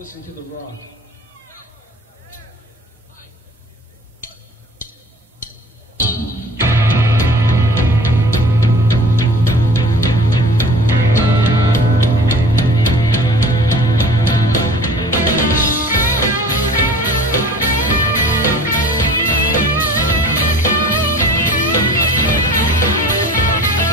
listen to the rock.